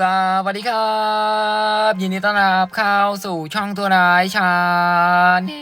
สวัสดีครับ ยินดีต้อนรับเข้าสู่ช่องตัวร้ายชาแน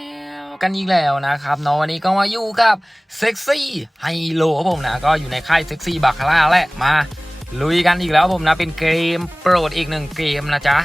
ลกันอีกแล้วนะครับเนาะวันนี้ก็มาอยู่กับเซ็กซี่ไฮโลครับผมนะ ก็อยู่ในค่ายเซ็กซี่บาคาร่าแหละมา ลุยกันอีกแล้วผมนะ เป็นเกมโปรดอีกหนึ่งเกมนะจ๊ะ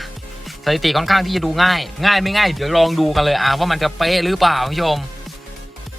สถิติค่อนข้างที่จะดูง่าย ง่ายไม่ง่าย เดี๋ยวลองดูกันเลยอะว่ามันจะเป๊ะหรือเปล่าคุณผู้ชม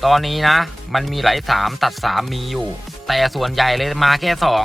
ตอนนี้นะ มันมีไหลสามตัดสามมีอยู่ แต่ส่วนใหญ่เลยมาแค่สอง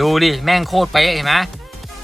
ดูดิแม่งโคตรเป๊ะเห็นไหม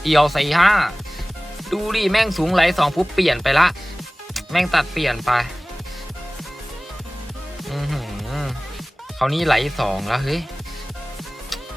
เอียวสี่ห้าดูดิแม่งสูงไหลสองปุ๊บเปลี่ยนไปละ แม่งตัดเปลี่ยนไป อือหือคราวนี้ไหลสองแล้วเฮ้ย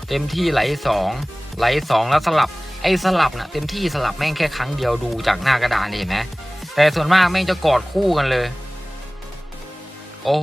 เต็มที่ไหลสองไหลสองแล้วสลับไอ้สลับน่ะเต็มที่สลับแม่งแค่ครั้งเดียวดูจากหน้ากระดานเห็นไหมแต่ส่วนมากแม่งจะกอดคู่กันเลย โอ้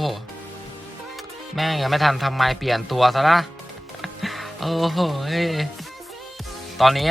แม่งยังไม่ทันทำไมเปลี่ยนตัวซะละโอ้โหตอนนี้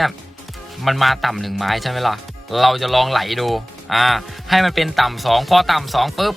มันมาต่ำหนึ่งไม้ใช่ไหมล่ะ เราจะลองไหลดู อ่า ให้มันเป็นต่ำสองพอต่ำสองปุ๊บ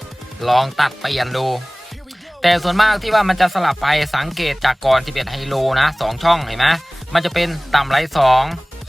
ลองตัดเปลี่ยนดู แต่ส่วนมากที่ว่ามันจะสลับไปสังเกตจากก่อน 11 ไฮโลนะสองช่องเห็นไหมมันจะเป็นต่ำไหลสอง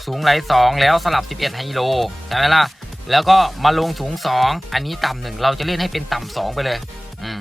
สูงไหลสองแล้วสลับ 11 ไฮโลใช่ไหมล่ะ แล้วก็มาลงสูง 2 อันนี้ต่ำหนึ่งเราจะเล่นให้เป็นต่ำสองไปเลย อืม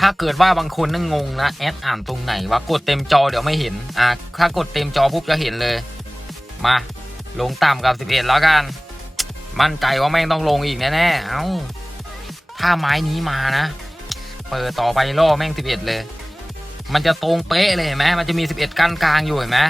ถ้าเกิดว่าบางคนนั่งงงนะแอดอ่านตรงไหนว่ากดเต็มจอเดี๋ยวไม่เห็นอะถ้ากดเต็มจอปุ๊บจะเห็นเลย มาลงต่ำกับ 11 แล้วกัน มั่นใจว่าแม่งต้องลงอีกแน่ๆ เอ้า ถ้าไม้นี้มานะ เปิดต่อไปล่อแม่ง 11 เลย มันจะตรงเป๊ะเลยเห็นไหมมันจะมี 11 กั้นกลางอยู่เห็นไหม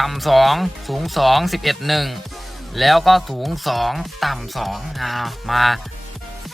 ต่ำสองสูงสอง11 1แล้วก็สูง2ต่ำสองอ่ามา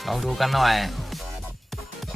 ลองดูกันหน่อย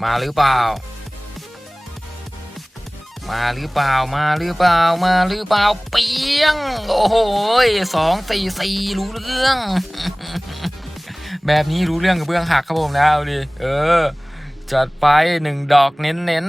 มาหรือเปล่า มาหรือเปล่ามาหรือเปล่ามาหรือเปล่าเปียง โอ้โหสองสี่สี่รู้เรื่อง แบบนี้รู้เรื่องกับเบื้องหักครับผมนะเอาดิเออ จัดไปหนึ่งดอกเน้นเน้น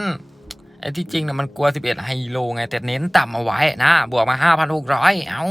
ไอ้ที่จริงนะมันกลัว 11 ไฮโลไง แต่เน้นต่ำเอาไว้นะ บวกมา 5,600 เอา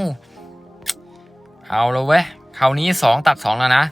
เอาแล้วเว้ยคราวนี้ 2 ตัด 2 แล้วนะ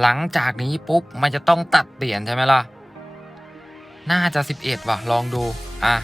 หลังจากนี้ปุ๊บ มันจะต้องตัดเปลี่ยนใช่ไหมล่ะ น่าจะ 11 ว่ะ ลองดู อะ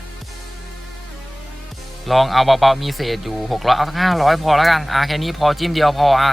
ลองเอาเบาๆมีเศษอยู่600เอาสัก500พอแล้วกันอะแค่นี้พอจิ้มเดียวพออะ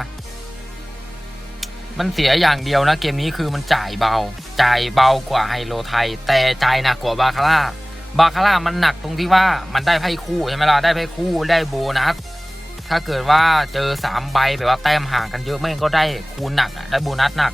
มันเสียอย่างเดียวนะเกมนี้คือมันจ่ายเบา จ่ายเบากว่าไฮโลไทย แต่จ่ายหนักกว่าบาคาร่าบาคาร่ามันหนักตรงที่ว่ามันได้ไพ่คู่ใช่ไหมล่ะได้ไพ่คู่ได้โบนัสถ้าเกิดว่าเจอสามใบแบบว่าแต้มห่างกันเยอะแม่งก็ได้คูณหนักอะได้โบนัสหนัก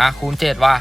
อะคูณเจ็ดว่ะ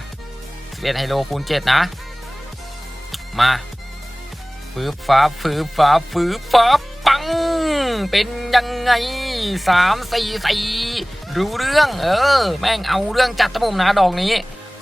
สิบเอ็ดไฮโลคูณเจ็ดนะ มา ฟืบฟ้าฟืบฟ้าฟืบฟ้าปัง เป็นยังไงสามสี่สี่รู้เรื่อง เออ แม่งเอาเรื่องจัดตะผมนะดอกนี้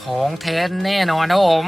ของแท้แน่นอนนะผม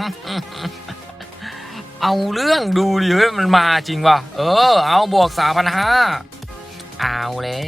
เอาเรื่องดูดิเฮ้ยมันมาจริงว่ะเออ เอาบวกสามพันห้าเอาแล้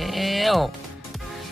ว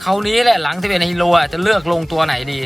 คราวนี้แหละหลังที่เป็นฮีโร่จะเลือกลงตัวไหนดี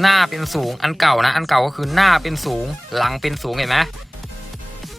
หน้าเป็นสูงอันเก่านะ อันเก่าก็คือหน้าเป็นสูง หลังเป็นสูงเห็นไหม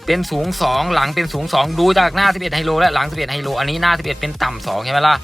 เป็นสูง 2 หลังเป็นสูง 2 ดูจากหน้า 11 ไฮโลและหลัง 11 ไฮโล อันนี้หน้า 11 เป็นต่ำสองใช่ไหมล่ะ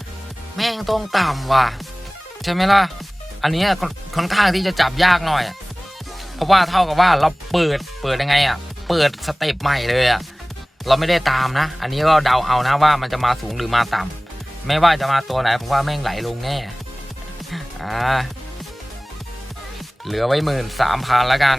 แม่งต้องต่ำว่ะ ใช่ไหมล่ะ อันนี้ค่อนข้างที่จะจับยากหน่อย เพราะว่าเท่ากับว่าเราเปิดเปิดยังไงอะ เปิดสเต็ปใหม่เลยอะ เราไม่ได้ตามนะ อันนี้ก็เดาเอานะว่ามันจะมาสูงหรือมาต่ำไม่ว่าจะมาตัวไหนผมว่าแม่งไหลลงแน่อ่าเหลือไว้หมื่นสามพันแล้วกัน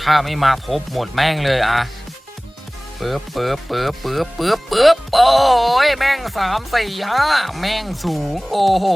ถ้าไม่มาทบหมดแม่งเลยอะ ปึ๊บปึ๊บปึ๊บปึ๊บปึ๊บปึ๊บโอ้ยแม่งสามสี่ห้าแม่งสูง โอ้โห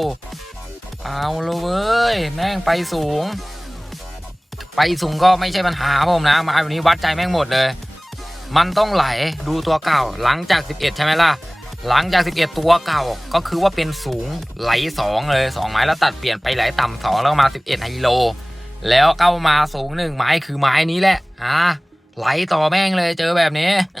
เอาเลยเว้ย แม่งไปสูง ไปสูงก็ไม่ใช่ปัญหาผมนะมาวันนี้วัดใจแม่งหมดเลย มันต้องไหลดูตัวเก่า หลังจาก 11 ใช่ไหมล่ะ หลังจาก 11 ตัวเก่าก็คือว่าเป็นสูงไหล 2 เลย 2 ไม้แล้วตัดเปลี่ยนไปไหลต่ำสองแล้วมา 11ไฮโล แล้วเข้ามาสูงหนึ่งไม้คือไม้นี้แหละอ่า ไหลต่อแม่งเลยเจอแบบนี้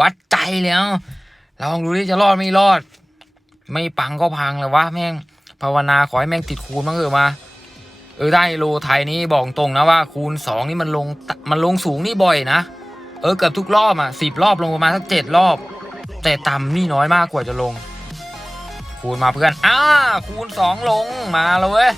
วัดใจแล้วลองดูที่จะรอดไม่รอด ไม่ปังก็พังเลยวะแม่งภาวนาขอให้แม่งติดคูณบ้างเถอะมาเออได้โลไทยนี่บอกตรงนะว่าคูณสองนี่มันลงมันลงสูงนี่บ่อยนะเออเกือบทุกรอบอะสิบรอบลงประมาณสักเจ็ดรอบ แต่ต่ำนี่น้อยมากกว่าจะลง คูณมาเพื่อนอ้าคูณสองลงมาแล้วเว้ย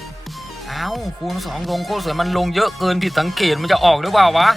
อ้าคูณสองลงโคตรสวยมันลงเยอะเกินผิดสังเกตมันจะออกหรือเปล่าวะ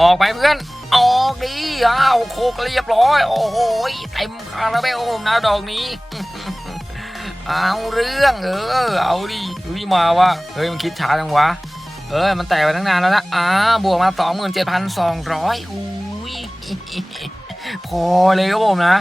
ออกไปเพื่อน ออกดีอ้าวโคกเรียบร้อย โอ้โหเต็มคาราเบลนะดอกนี้ เอาเรื่องเออ เอาดิดูที่มาว่าเฮ้ยมันคิดช้าจังวะ เอ้ยมันแตกไปตั้งนานแล้วนะอ่าบวกมา 27,200อุ้ยพอเลยครับผมนะ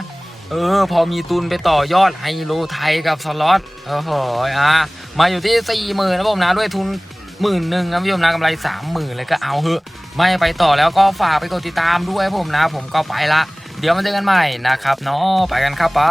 เออ พอมีตุนไปต่อยอดไฮโลไทยกับสล็อตโอ้โหอะมาอยู่ที่สี่หมื่นนะผมนะ ด้วยทุน หมื่นหนึ่งนะพี่ชมนะกำไรสามหมื่นเลยก็เอาเฮอะไม่ไปต่อแล้วก็ฝากไปกดติดตามด้วยผมนะ ผมก็ไปละ เดี๋ยวมาเจอกันใหม่นะครับเนาะไปกันครับไป